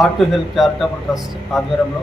Heart to help charitable trust ఆధ్వర్యంలో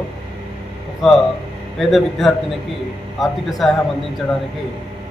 ఒక పేద విద్యార్థినికి ఆర్థిక సహాయం అందించడానికి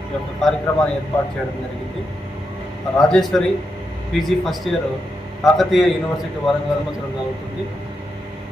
ఈ యొక్క కార్యక్రమాన్ని ఏర్పాటు చేయడం జరిగింది. Rajeshwari PG first year Kakatiya university Warangal సంవత్సరం చదువుతుంది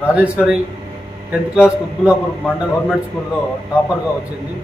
Rajeshwari tenth class Quthbullapur mandal government స్కూల్లో టాపర్గా వచ్చింది.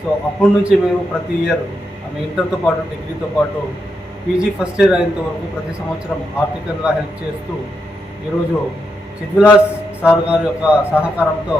సో అప్పటి నుంచి మేము ప్రతి ఇయర్ ఆమె ఇంటర్తో పాటు డిగ్రీతో పాటు పీజీ ఫస్ట్ ఇయర్ అయినంత వరకు ప్రతి సంవత్సరం ఆర్థికంగా హెల్ప్ చేస్తూ ఈరోజు చిద్విలాస్ సార్ గారి యొక్క సహకారంతో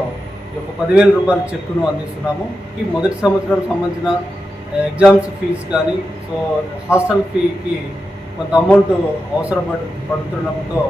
ఈ యొక్క పదివేల రూపాయల చెక్కును అందిస్తున్నాము. ఈ మొదటి సంవత్సరం సంబంధించిన ఎగ్జామ్స్ ఫీజు కానీ సో హాస్టల్ ఫీకి కొంత అమౌంట్ అవసరం పడుతుండటంతో పడుతుండడంతో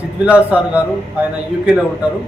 చిద్విలాస్ సార్ గారు ఆయన యూకేలో ఉంటారు.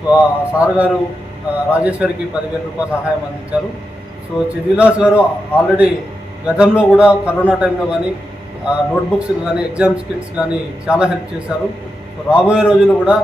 సో ఆ సార్ గారు రాజేశ్వరికి పదివేల రూపాయల సహాయం అందించారు. సో చిద్విలాస్ గారు ఆల్రెడీ గతంలో కూడా కరోనా టైంలో కానీ నోట్బుక్స్ కానీ ఎగ్జామ్స్ కిట్స్ కానీ చాలా హెల్ప్ చేశారు. రాబోయే రోజులు కూడా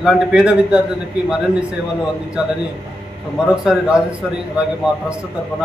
ఇలాంటి పేద విద్యార్థులకి మరిన్ని సేవలు అందించాలని మరొకసారి రాజేశ్వరి అలాగే మా ట్రస్ట్ తరఫున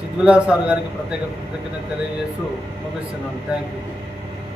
చిద్విలాస్ సార్ గారికి ప్రత్యేక కృతజ్ఞత తెలియజేస్తూ ముగిస్తున్నాను. థ్యాంక్ యూ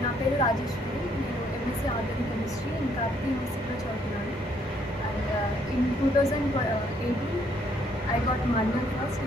నా పేరు రాజేశ్వరి. నేను ఎంఎస్సీ ఆర్గానిక్ కెమిస్ట్రీ ఇంకా యూనివర్సిటీలో చదువుతున్నాను. And in two thousand eighteen I got manual first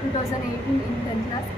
two thousand eighteen in tenth class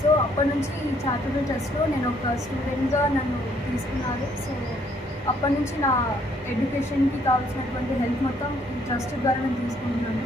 so అప్పటి నుంచి ఈ చారిటబుల్ ట్రస్ట్లో నేను ఒక స్టూడెంట్గా నన్ను తీసుకున్నారు. సో అప్పటి నుంచి నా ఎడ్యుకేషన్కి కావాల్సినటువంటి హెల్ప్ మొత్తం జస్ట్ ట్రస్ట్ ద్వారా నేను తీసుకుంటున్నాను.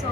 సో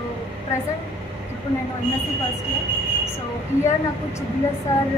ప్రజెంట్ ఇప్పుడు నేను MSc first year. So year నాకు చిద్దిల సార్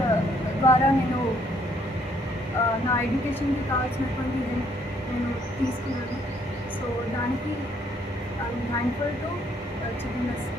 ద్వారా నేను నా ఎడ్యుకేషన్కి కావాల్సినటువంటి హెల్ప్ నేను తీసుకున్నాను. సో దానికి I thankful to Chiddila sir.